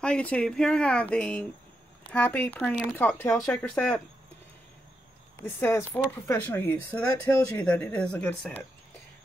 Hi YouTube, here I have the Happy Premium Cocktail Shaker set. This says for professional use, so that tells you that it is a good set.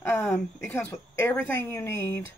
Um, it comes with everything you need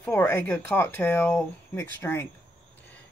for a good cocktail mixed drink.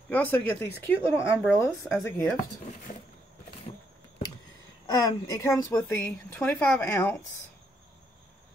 You also get these cute little umbrellas as a gift. Um, it comes with the 25 ounce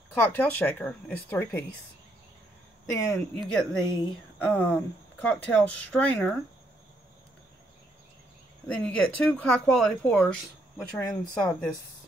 cocktail shaker. It's three piece. Then you get the um, cocktail strainer. Then you get two high quality pours, which are inside this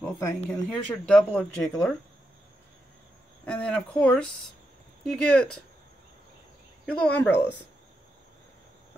little thing. And here's your doubler jiggler. And then, of course, you get your little umbrellas.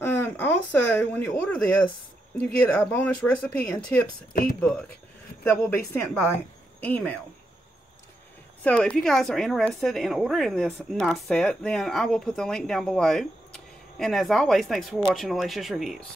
Um, also, when you order this, you get a bonus recipe and tips ebook that will be sent by email. So if you guys are interested in ordering this nice set, then I will put the link down below. And as always, thanks for watching Alisha's Reviews.